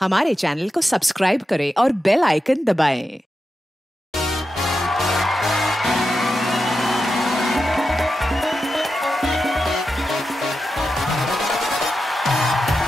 हमारे चैनल को सब्सक्राइब करें और बेल आइकन दबाएँ।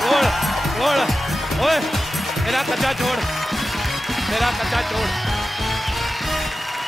छोड़ छोड़ ओए मेरा कच्चा छोड़ मेरा कच्चा छोड़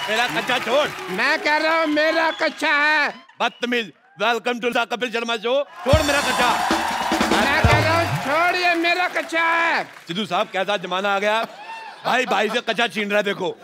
मेरा कच्चा छोड़ मैं कह रहा हूँ मेरा कच्चा है। बदतमीज welcome to the Kapil Sharma show छोड़ मेरा कच्चा। मैं कह रहा छोड़ ये मेरा कच्चा है। सिद्धू साहब कैसा जमाना आ गया? भाई भाई से कच्चा छीन रहा है देखो।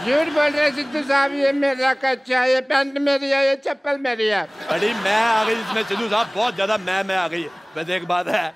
झूठ बोल रहे सिद्धू साहब ये मेरा कच्चा है ये पैंट मेरी है ये चप्पल मेरी है। अरे मैं आ गई इसमें सिद्धू साहब बहुत ज़्यादा मैं मैं आ गई। वैसे एक बात है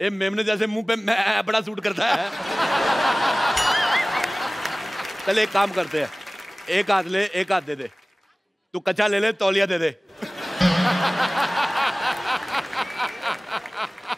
ये मेमने जैसे मुँह पे मैं बड़ा सूट करता है। चल एक काम करते हैं। एक हाथ ले एक हाथ दे दे। तू कच्चा ले ले तौलिया दे दे।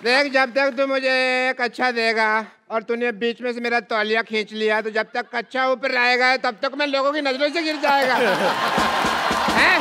देख जब तक तू मुझे एक अच्छा देगा और तूने बीच में से मेरा तौलिया खींच लिया तो जब तक कच्चा ऊपर रहेगा तब तक मैं लोगों की नज़रों से गिर जाएगा। हैं?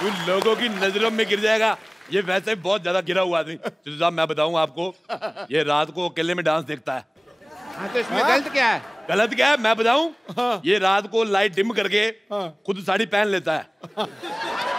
तू लोगों की नज़रों में गिर जाएगा। ये वैसे ही बहुत ज़्यादा गिरा हुआ आदमी। सिद्धू साहब मैं बताऊँ आपको ये रात को अकेले में डांस देखता है। हाँ तो इसमें गलत क्या है? गलत क्या है? मैं बताऊँ ये रात को लाइट डिम करके खुद साड़ी पहन लेता है।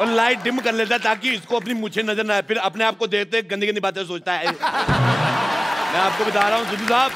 और लाइट डिम कर लेता है ताकि इसको अपनी मुझे नज़र ना आए। फिर अपने आप को देखते गंदी गंदी बातें सोचता है। मैं आपको बता रहा हूँ सिद्धू साहब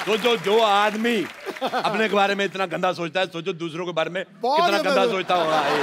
सोचो जो आदमी अपने के बारे में इतना गंदा सोचता है सोचो दूसरों के बारे में कितना गंदा सोचता होगा ये।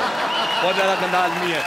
बहुत ज़्यादा गंदा आदमी है।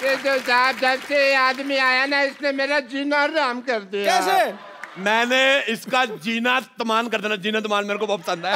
सिद्धू साहब जब से ये आदमी आया ना इसने मेरा जीना हराम कर दिया। कैसे? मैंने इसका जीना तमान कर देना जीना तमान मेरे को बहुत पसंद है।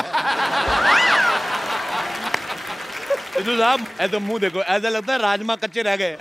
सिद्धू साहब ऐसे मुँह देखो ऐसा लगता है राजमा कच्चे रह गए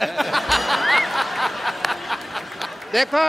देखो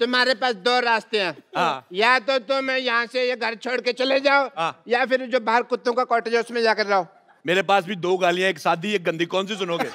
तुम्हारे पास दो रास्ते हैं हाँ। या तो तुम यहाँ से ये घर छोड़ के चले जाओ हाँ। या फिर जो बाहर कुत्तों का कॉटेज है उसमें जाकर रहो मेरे पास भी दो गालियाँ एक सादी एक गंदी कौन सी सुनोगे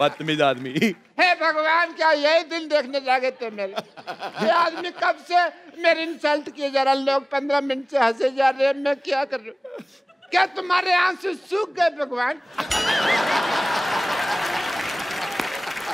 बदतमीज आदमी। हे भगवान क्या यही दिन देखने जागे थे मेरे ये आदमी कब से मेरी इंसल्ट किए जा रहा लोग पंद्रह मिनट से हंसे जा रहे हैं मैं क्या कर रहा क्या तुम्हारे आँसू सूख गए भगवान?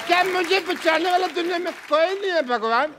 क्या मुझे बचाने वाला दुनिया में कोई नहीं है भगवान?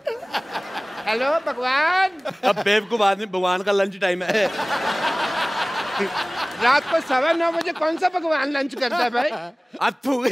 हेलो भगवान? अब बेवकूफ़ आदमी भगवान का लंच टाइम है। रात को सवा नौ बजे कौन सा भगवान लंच करता है भाई? अथू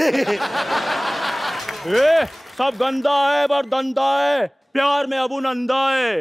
ए, सब गंदा है पर दंदा है। प्यार में अबुन अंधा है।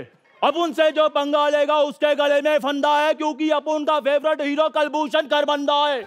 अपुन से जो पंगा लेगा उसके गले में फंदा है क्योंकि अपुन का फेवरेट हीरो कलभूषण कर बंदा है।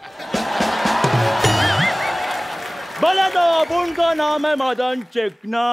बोले तो अपुन का नाम है मदन चिकना।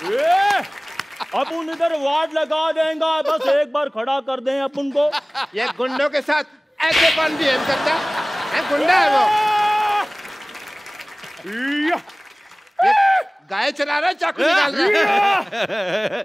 ए, अपुन इधर वार्ड लगा देगा बस एक बार खड़ा कर दें अपुन को। ये गुंडों के साथ ऐसे कौन बिहेव करता है गुंडा है वो। गाय चला रहा है चाकू निकाल रहा है।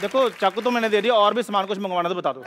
देखो चाकू तो मैंने दे दिया और भी सामान कुछ मंगवाना तो बता दो।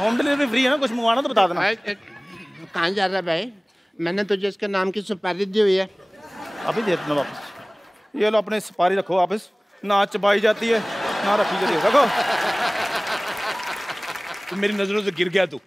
होम डिलीवरी फ्री है ना कुछ मंगवाना तो बता देना। कहाँ जा रहा है भाई? मैंने तुझे इसके नाम की सुपारी दी हुई है। अभी दे देना वापस। ये लो अपने सुपारी रखो वापस। ना चबाई जाती है ना रखी जाती है। रखो। तू मेरी नज़रों से गिर गया तू।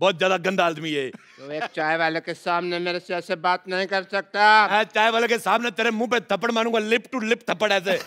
बहुत ज़्यादा गंदा आदमी है तो एक चाय वाले के सामने मेरे से ऐसे बात नहीं कर सकता। मैं चाय वाले के सामने तेरे मुँह पे थप्पड़ मारूँगा लिप टू लिप थप्पड़ ऐसे।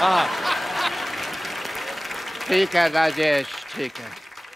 हाँ। ठीक है राजेश ठीक है।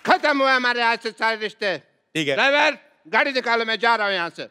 खत्म हुआ हमारे आज से सारे रिश्ते। ठीक है। ड्राइवर! गाड़ी निकालो मैं जा रहा हूँ यहाँ से.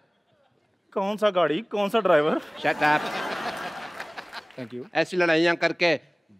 कौन सा गाड़ी? कौन सा driver? Shut up thank you ऐसी लड़ाइयाँ करके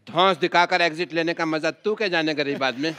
धौंस दिखाकर एग्जिट लेने का मज़ा तू के जाने गरीब आदमी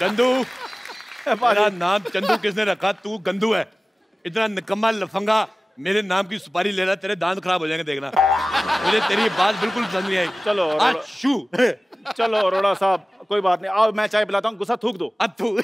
चंदू मेरा नाम चंदू किसने रखा? तू गंदू है। इतना निकम्मा लफंगा मेरे नाम की सुपारी ले रहा तेरे दांत खराब हो जाएँगे देखना। मुझे तेरी बात बिल्कुल पसंद नहीं आई। चलो, चलो अरोड़ा साहब। कोई बात नहीं आओ मैं चाय पिलाता हूँ गुस्सा थूक दो। अथू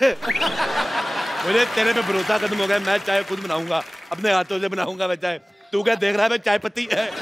मुझे तेरे पे भरोसा खत्म हो गया मैं चाय खुद बनाऊँगा अपने हाथों से बनाऊँगा मैं चाय। तू क्या देख रहा है मैं चाय पत्ती है?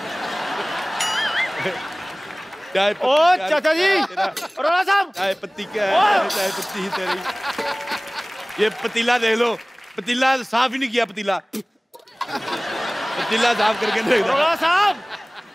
चाय ओ चाचा जी! अरोड़ा साहब! चाय पत्ती क्या है? चाय पत्ती ही तेरी। ये पतीला देख लो। पतीला साफ़ ही नहीं किया पतीला। पतीला साफ़ करके अरोड़ा साहब!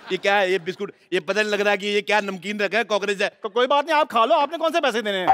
ये क्या है? ये बिस्कुट ये पता नहीं लग रहा कि ये क्या नमकीन रखा है कॉकरेज है। तो कोई बात नहीं आप खा लो आपने कौन से पैसे देने हैं?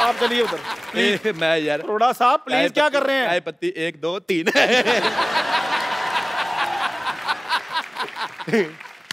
आप चलिए उधर। मैं यार अरोड़ा साहब प्लीज़ क्या कर रहे हैं? चाय पत्ती एक दो तीन।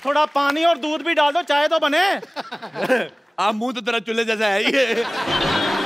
थोड़ा पानी और दूध भी डाल दो चाय तो बने। आप मुँह तो तेरा चूल्हे जैसा है ये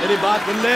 मेरी बात सुन ले।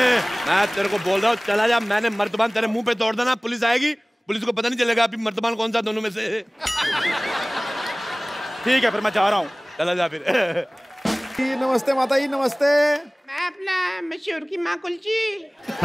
मैं तेरे को बोल रहा हूँ चला जा मैंने मर्तबान तेरे मुँह पे तोड़ देना पुलिस आएगी। पुलिस को पता नहीं चलेगा अभी मर्तबान कौन सा दोनों में से। है। ठीक है फिर मैं जा रहा हूँ। चला जा फिर। नमस्ते माता जी नमस्ते। मैं अपना मशहूर की माँ कुलची।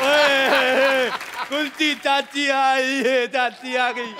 ओए, कुल्ची चाची आई है चाची आ गई।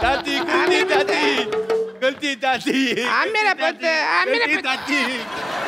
चाची कुल्ची चाची। कुल्ची चाची। हाँ, मेरा पुत्र, हाँ, मेरा पुत्र। चाची।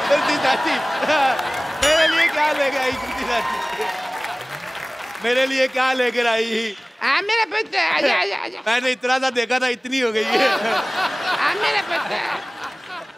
कुल्ची चाची। मेरे लिए क्या आई कुल्ची चाची? मेरे लिए क्या लेकर आई हाँ? मेरा पुत्र आजा आजा आजा मैंने इतना सा देखा था इतनी हो गई है। मेरा पुत्र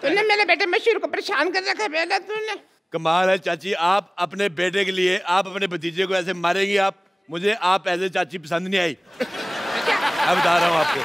तूने मेरे बेटे मशहूर को परेशान कर रखा है पहले तूने। कमाल है चाची आप अपने बेटे के लिए आप अपने भतीजे को ऐसे मारेंगी आप मुझे आप ऐसे चाची पसंद नहीं आई। मैं बता रहा हूँ आपको।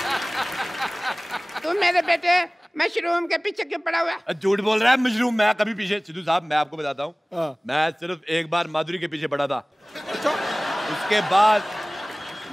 तू मेरे बेटे मशरूम के पीछे क्यों पड़ा हुआ? है? झूठ बोल रहा है मशरूम मैं कभी पीछे सिद्धू साहब मैं आपको बताता हूँ। हाँ। मैं सिर्फ़ एक बार माधुरी के पीछे पड़ा था। उसके बाद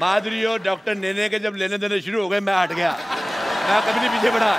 माधुरी और डॉक्टर नेने के जब लेने देने शुरू हो गए, मैं हट गया। मैं कभी नहीं पीछे पड़ा।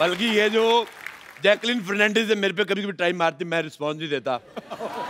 बल्कि ये जो जैकलिन फर्नांडिस मेरे पे कभी कभी टाइम मारती, मैं रिस्पॉन्स नहीं देता।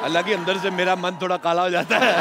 हालाँकि अंदर से मेरा मन थोड़ा काला हो जाता है।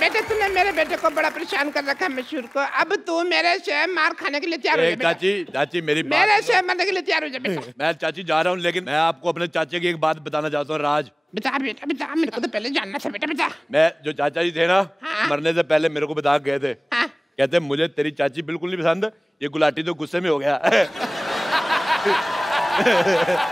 बेटे तूने मेरे बेटे को बड़ा परेशान कर रखा है मशहूर को। अब तू मेरे से मार खाने के लिए तैयार हो जा चाची चाची मेरी मेरे से मरने के लिए तैयार हो जा बेटा। मैं चाची जा रहा हूँ लेकिन मैं आपको अपने चाचे की एक बात बताना चाहता हूँ राज। बता बेटा बता। मेरे को तो पहले जानना था बेटा बता। मैं जो चाचा जी थे ना हाँ। मरने से पहले मेरे को बता गए थे। हाँ। कहते मुझे तेरी चाची बिल्कुल नहीं पसंद ये गुलाटी तो गुस्से में हो गया।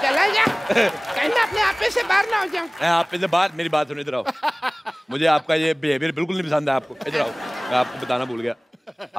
चला जा। कहीं अपने आप से बाहर ना हो जाऊँ। मैं आप से बाहर मेरी बात सुनो इधर आओ। मुझे आपका ये बिहेवियर बिल्कुल नहीं पसंद है आपको। इधर आओ मैं आपको बताना भूल गया।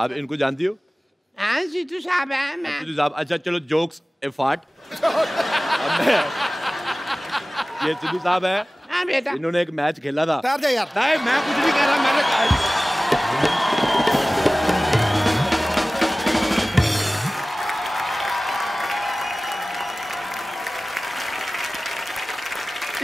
आप इनको जानती हो? हाँ जीतू साहब है मैं सिद्धू साहब अच्छा चलो जोक्स ए फाट ये सिद्धू साहब है। हाँ बेटा। इन्होंने एक मैच खेला था। यार। नहीं मैं कुछ नहीं कह रहा मैंने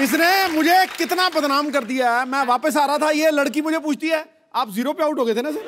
इसने मुझे कितना बदनाम कर दिया है? मैं वापस आ रहा था ये लड़की मुझे पूछती है आप ज़ीरो पे आउट हो गए थे ना सर?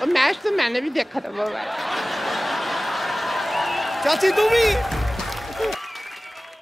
और मैच तो मैंने भी देखा था वो चाची तू भी?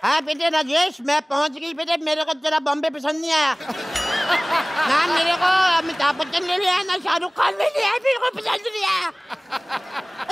हाँ बेटे राजेश मैं पहुँच गई बेटे मेरे को तेरा बॉम्बे पसंद नहीं आया। ना मेरे को अमिताभ बच्चन ले लिया ना शाहरुख खान ले लिया मेरे को पसंद नहीं आया।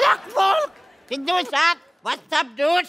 रख बोल सिद्धू साहब व्हाट्सअप डूड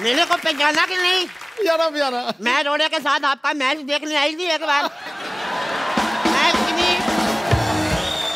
मेरे को पहचाना कि नहीं? यारा यारा मैं रोड़े के साथ आपका मैच देखने आई थी एक बार।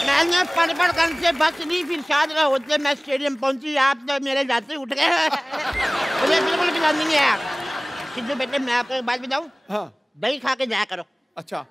मैंने पढ़ पढ़ कर से बस नहीं फिर शायद रहे होते मैं स्टेडियम पहुँची आप तो मेरे जाते उठ गए। मुझे बिल्कुल पसंद नहीं आया। सिद्धू बेटे मैं आपको एक बात बताऊँ? हाँ। दही खा के जाया करो। अच्छा।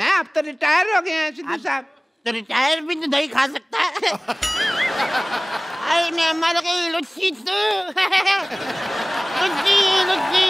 हैं? अब तो रिटायर हो गए हैं सिद्धू साहब। तो रिटायर भी तो दही खा सकता। है अरे मैं मर लुच्ची तू। लुच्ची लुच्ची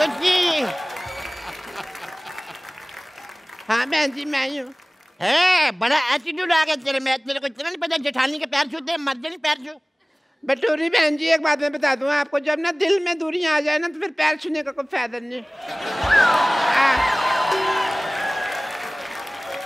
लुच्ची। हाँ बहन जी मैं ही हूँ। है बड़ा एटीट्यूड आ गया तेरे में तेरे को इतना नहीं पता जेठानी के पैर छूते मर जाने पैर छू। बटूरी बहन जी एक बात मैं बता दूँ आपको जब ना दिल में दूरियाँ आ जाए ना तो फिर पैर छूने का कोई फ़ायदा नहीं।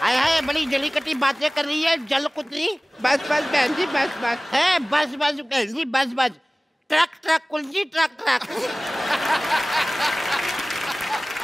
हाँ, हाय हाय बड़ी जली कटी बातें कर रही है जल कुतरी बस बस बहन जी बस बस। है बस बस बहन जी बस बस। ट्रक ट्रक कुलजी ट्रक ट्रक।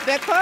देखो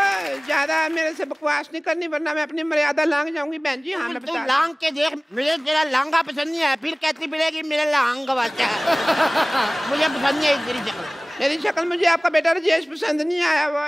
ज़्यादा मेरे से बकवास नहीं करनी वरना मैं अपनी मर्यादा लांग जाऊँगी बहन जी हाँ मैं बता लांग के देख मुझे तेरा लांगा पसंद नहीं है फिर कहती मिलेगी मेरे लांग बच्चा। मुझे पसंद नहीं है तेरी शक्ल मेरी शक्ल मुझे आपका बेटा राजेश पसंद नहीं आया वो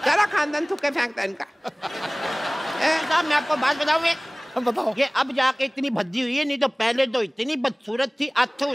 सारा खानदान थुके फेंकता है इनका। साहब मैं आपको बात बताऊँ एक बताओ। ये अब जाके इतनी भद्दी हुई है नहीं तो पहले तो इतनी बदसूरत थी अथू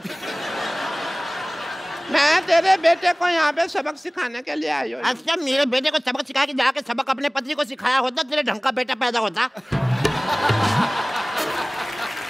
मैं तेरे बेटे को यहाँ पे सबक सिखाने के लिए आई हूँ। अच्छा मेरे बेटे को सबक सिखा के जाके सबक अपने पति को सिखाया होता तेरे ढंग का बेटा पैदा होता।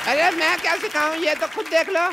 अरे मैं क्या सिखाऊं? ये तो खुद देख लो।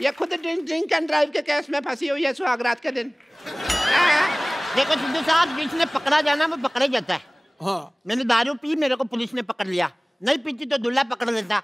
ये खुद ड्रिंक ड्रिंक एंड ड्राइव के केस में फंसी हुई है सुहागरात के दिन। हाँ, देखो सिद्धू साहब जिसने पकड़ा जाना वो पकड़ा जाता है। हाँ। मैंने दारू पी मेरे को पुलिस ने पकड़ लिया। नहीं पीती तो दूल्हा पकड़ लेता।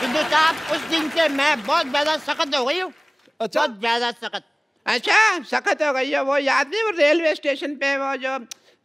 सिद्धू साहब उस दिन से मैं बहुत ज़्यादा सख्त हो गई हूँ। अच्छा। बहुत ज़्यादा सख्त। अच्छा सख्त हो गई है वो याद नहीं वो रेलवे स्टेशन पे वो जो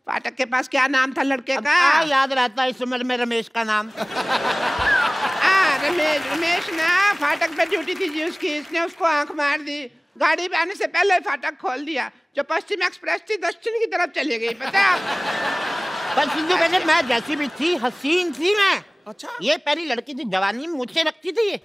फाटक के पास क्या नाम था लड़के का? क्या याद रहता है इस उम्र में रमेश का नाम? हाँ रमेश रमेश ना फाटक पे ड्यूटी थी जी उसकी इसने उसको आँख मार दी। गाड़ी पे आने से पहले फाटक खोल दिया जो पश्चिम एक्सप्रेस थी दक्षिण की तरफ़ चली गई पता पर सिद्धू कहते मैं जैसी भी थी हसीन थी मैं। अच्छा। ये पहली लड़की थी जवानी मुझसे रखती थी ये।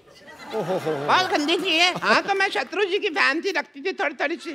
बहुत गंदी थी ये। हाँ तो मैं शत्रु जी की फ़ैन थी रखती थी थोड़ी थोड़ी सी।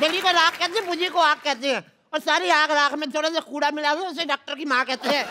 दिल्ली को राख कहते हैं मुझे को आग कहते हैं। और सारी आग राख में थोड़ा सा कूड़ा मिला दो उसे डॉक्टर की माँ कहते हैं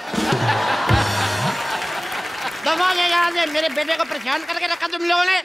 दफ़ा ले यहाँ से मेरे बेटे को परेशान करके रखा तुम लोगों ने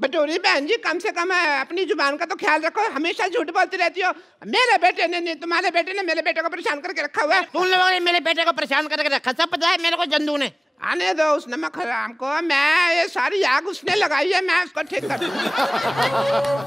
बटोरी बहन जी कम से कम अ, अपनी ज़ुबान का तो ख्याल रखो हमेशा झूठ बोलती रहती हो मेरे बेटे ने नहीं तुम्हारे बेटे ने मेरे बेटे को परेशान करके रखा हुआ है तुम लोगों ने मेरे बेटे को परेशान करके रखा सब पता है मेरे को जंदू ने आने दो उस नमक हराम को मैं ये सारी आग उसने लगाई है मैं उसको ठीक कर दूँगा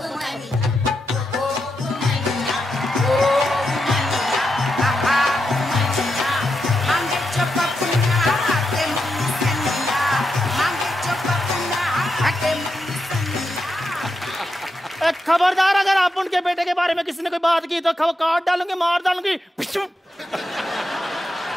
खबरदार अगर आप उनके बेटे के बारे में किसी ने कोई बात की तो खबर काट डालूँगी मार डालूँगी।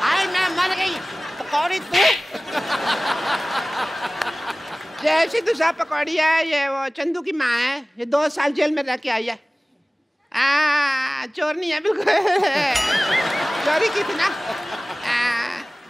आए मैं मर गई। पकौड़ी तू। जैसी दूसरा पकौड़ी है ये वो चंदू की माँ है ये दो साल जेल में रह के आई है। आ, चोर नहीं है बिल्कुल। चोरी की थी ना?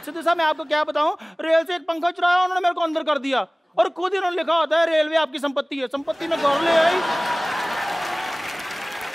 सिद्धू साहब मैं आपको क्या बताऊँ? रेल से एक पंखा चुराया उन्होंने मेरे को अंदर कर दिया। और खुद ही उन्होंने लिखा होता है रेलवे आपकी संपत्ति है। संपत्ति में घर ले आई।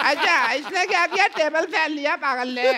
अच्छा इसने क्या किया? टेबल फ़ैन लिया, पागल ने।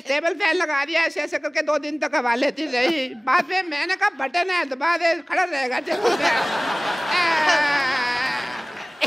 टेबल फ़ैन लगा दिया, ऐसे ऐसे करके दो दिन तक हवा लेती रही। बाद में मैंने कहा, बटन है दबा दे खड़ा रहेगा, टेबल फ़ैन।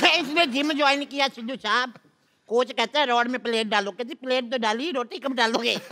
इसने जिम ज्वाइन किया, सिद्धू साहब। कोच कहता है, रोड में प्लेट डालो। कहती, प्लेट तो डाली, रोटी कब डालोगे?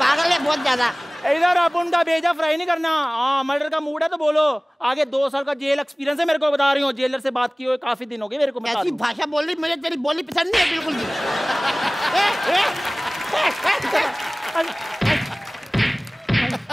पागल है बहुत ज़्यादा। इधर आप उनका भेजा फ्राई नहीं करना। हाँ मर्डर का मूड है तो बोलो। आगे दो साल का जेल एक्सपीरियंस है मेरे को बता रही हूँ। जेलर से बात की हुई काफ़ी दिन हो गए मेरे को बता ऐसी भाषा बोल रही मुझे तेरी बोली पसंद नहीं है बिल्कुल भी।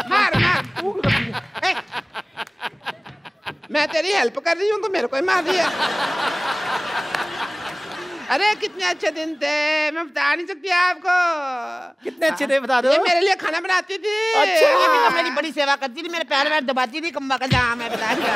मार मार मैं तेरी हेल्प कर रही हूँ तो मेरे को ही मार दिया अरे कितने अच्छे दिन थे। मैं बता नहीं सकती आपको। कितने अच्छे थे बता दो। ये मेरे लिए खाना बनाती थी। अच्छा। ये भी तो मेरी बड़ी सेवा करती थी। मेरे पैर वैर दबाती थी कम्बा का हाँ मैं बता दिया।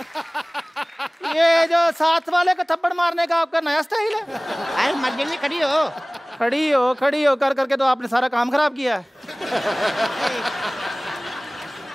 ये जो साथ वाले का थप्पड़ मारने का आपका नया स्टाइल है? अरे मर्ज़ी में खड़ी हो। खड़ी हो खड़ी हो कर करके तो आपने सारा काम खराब किया है।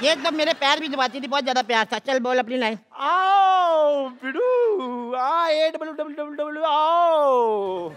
ये तो मेरे पैर भी दबाती थी बहुत ज़्यादा प्यार था। चल बोल अपनी लाइन। आओ बिडू आ ए डब्ल्यू डब्ल्यू डब्ल्यू डब्ल्यू आओ।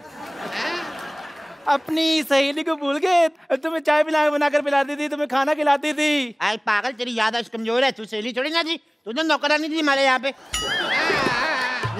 अपनी सहेली को भूल गए तुम्हें चाय पिला बनाकर पिलाती थी तुम्हें खाना खिलाती थी। आई पागल तेरी याद आज कमज़ोर है तू सहेली छोड़ी ना जी। तुझे नौकरानी थी हमारे यहाँ पे।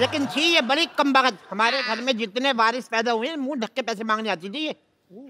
लेकिन थी ये बड़ी कम बगत हमारे घर में जितने बारिश पैदा हुए मुँह ढक के पैसे मांगने आती थी ये।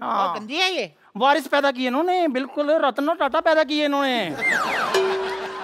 हाँ। गंदी है ये। वारिस पैदा किए इन्होंने बिल्कुल रत्न टाटा पैदा किए इन्होंने।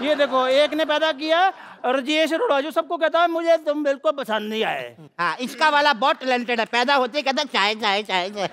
ये देखो एक ने पैदा किया रजेश अरोड़ा जो सबको कहता है मुझे तुम बिल्कुल पसंद नहीं आए। हाँ इसका वाला बहुत टैलेंटेड है पैदा होते ही कहता चाय चाय चाय चाय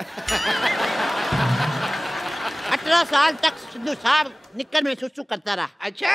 अठारह साल तक सिद्धू साहब निक्कर में सुसु करता रहा। अच्छा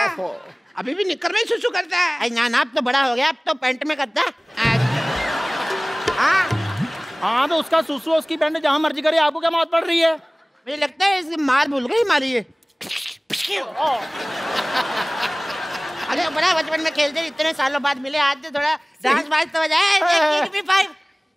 अभी भी निकर में सुसु करता है? अरे ना ना अब तो बड़ा हो गया अब तो पैंट में करता है। हाँ। हाँ तो उसका सुसु उसकी बैंड जहाँ मर्ज़ी करे आपको क्या मौत पड़ रही है? मुझे लगता है इसकी मार भूल गई हमारी ये। अरे बड़ा बचपन में खेलते इतने सालों बाद मिले आज तो थोड़ा डांस वांस तो बजाए give me five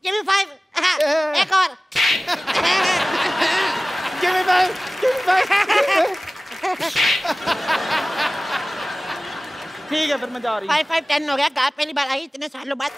give me five एक और. ठीक है फिर मैं जा रही फाइव फाइव टेन हो गया। पहली बार आई इतने सालों बाद।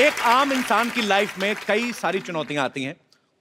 एक आम इंसान की लाइफ में कई सारी चुनौतियाँ आती हैं।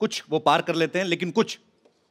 कुछ वो पार कर लेते हैं, लेकिन कुछ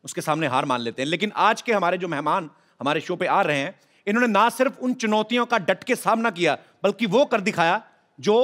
उसके सामने हार मान लेते हैं। लेकिन आज के हमारे जो मेहमान हमारे शो पे आ रहे हैं, इन्होंने ना सिर्फ़ उन चुनौतियों का डट के सामना किया, बल्कि वो कर दिखाया जो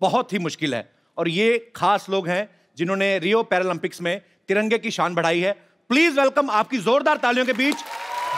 बहुत ही मुश्किल है। और ये खास लोग हैं जिन्होंने रियो पैरालंपिक्स में तिरंगे की शान बढ़ाई है। प्लीज़ वेलकम आपकी जोरदार तालियों के बीच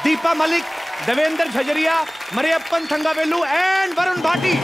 दीपा मलिक, देवेंद्र झजरिया, मरियप्पन थंगावेलू, एंड वरुण भाटी।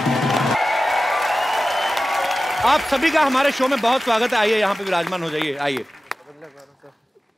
आप सभी का हमारे शो में बहुत स्वागत है। आइए यहाँ पे विराजमान हो जाइए। आइए।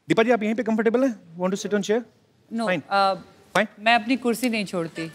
दीपा जी आप यहीं पे कंफर्टेबल हैं? Want to sit on chair no. Fine. मैं अपनी कुर्सी नहीं छोड़ती।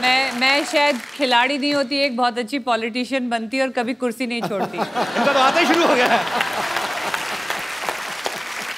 मैं मैं शायद खिलाड़ी नहीं होती एक बहुत अच्छी पॉलिटिशियन बनती और कभी कुर्सी नहीं छोड़ती। इनका तो आते ही शुरू हो गया है।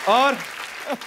और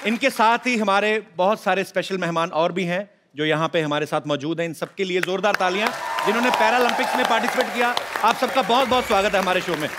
इनके साथ ही हमारे बहुत सारे स्पेशल मेहमान और भी हैं जो यहाँ पे हमारे साथ मौजूद हैं। इन सबके लिए जोरदार तालियाँ। जिन्होंने पैरालंपिक्स में पार्टिसिपेट किया, आप सबका बहुत बहुत स्वागत है हमारे शो में।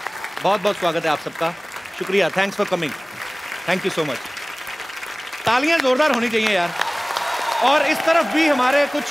बहुत बहुत स्वागत है आप सबका। शुक्रिया। Thanks for coming thank you so much तालियाँ जोरदार होनी चाहिए यार। और इस तरफ़ भी हमारे कुछ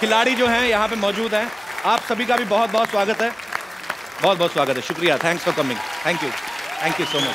खिलाड़ी जो हैं यहाँ पे मौजूद हैं, आप सभी का भी बहुत बहुत स्वागत है। बहुत बहुत स्वागत है। शुक्रिया। Thanks for coming thank you thank you so much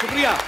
शुक्रिया।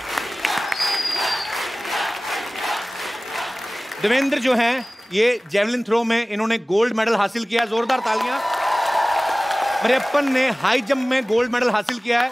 देवेंद्र जो हैं, ये जेवलिन थ्रो में इन्होंने गोल्ड मेडल हासिल किया है जोरदार तालियाँ। मरियप्पन ने हाई जंप में गोल्ड मेडल हासिल किया है।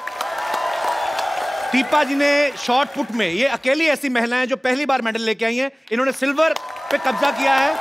दीपा जी ने शॉर्ट पुट में, ये अकेली ऐसी महिला हैं जो पहली बार मेडल लेके आई हैं, इन्होंने सिल्वर पे कब्जा किया है।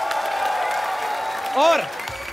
और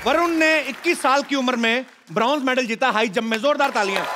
वरुण ने 21 साल की उम्र में ब्रॉन्ज मेडल जीता हाई जंप में, जोरदार तालियाँ।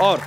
और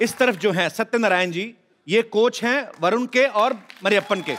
इस तरफ़ जो है, सत्यनारायण जी ये कोच हैं वरुण के और मरियप्पन के।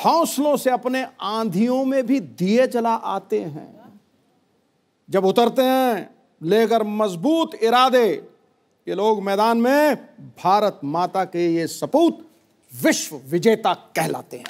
हौसलों से अपने आंधियों में भी दिए जला आते हैं। जब उतरते हैं, लेकर मज़बूत इरादे, ये लोग मैदान में भारत माता के ये सपूत विश्व विजेता कहलाते हैं।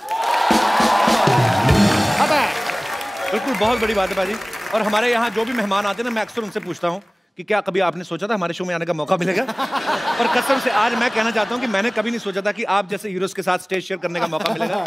बिल्कुल, बहुत बड़ी बात है बाजी और हमारे यहाँ जो भी मेहमान आते हैं ना, मैं अक्सर उनसे पूछता हूँ कि क्या कभी आपने सोचा था हमारे शो में आने का मौका मिलेगा? और कसम से आज मैं कहना चाहता हूँ कि मैंने कभी नहीं सोचा था कि आप जैसे हीरोज के साथ स्टेज शेयर करने का मौका मिलेगा।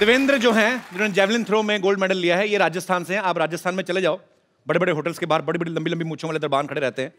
देवेंद्र जो हैं जिन्होंने जेवलिन थ्रो में गोल्ड मेडल लिया है ये राजस्थान से हैं। आप राजस्थान में चले जाओ। बड़े बड़े होटल्स के बाहर बड़ी बड़ी लंबी लंबी मूछों वाले दरबान खड़े रहते हैं।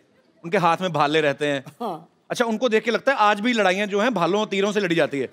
उनके हाथ में भाले रहते हैं। अच्छा उनको देख के लगता है आज भी लड़ाइयाँ जो हैं भालों और तीरों से लड़ी जाती है।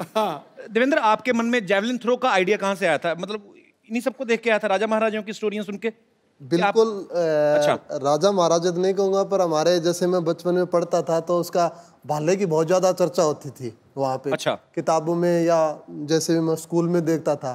देवेंद्र आपके मन में जेवलिन थ्रो का आइडिया कहाँ से आया था? मतलब इन्हीं सबको देख के आया था राजा महाराजाओं की स्टोरियाँ सुन के? बिल्कुल अ, अच्छा। राजा महाराजा तो नहीं कहूँगा पर हमारे जैसे मैं बचपन में पढ़ता था तो उसका भाले की बहुत ज़्यादा चर्चा होती थी वहाँ पे। अच्छा। किताबों में या जैसे भी मैं स्कूल में देखता था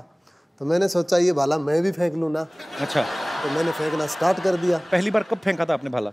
तो मैंने सोचा ये भाला मैं भी फेंक लूँ ना? अच्छा। तो मैंने फेंकना स्टार्ट कर दिया। पहली बार कब फेंका था आपने भाला?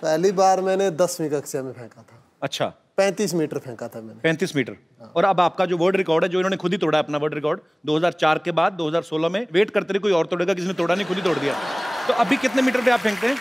पहली बार मैंने दसवीं कक्षा में फेंका था। अच्छा। पैंतीस मीटर फेंका था मैंने। पैंतीस मीटर। और अब आपका जो वर्ल्ड रिकॉर्ड है जो इन्होंने खुद ही तोड़ा अपना वर्ल्ड रिकॉर्ड 2004 के बाद 2016 में वेट करते रहे कोई और तोड़ेगा किसी ने तोड़ा नहीं खुद ही तोड़ दिया। तो अभी कितने मीटर पे आप फेंकते हैं?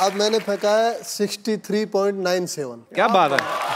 अब मैंने फेंका है sixty three point nine seven क्या बात है।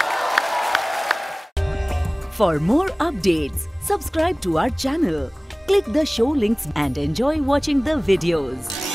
More updates, subscribe to our channel, click the show links and enjoy watching the videos.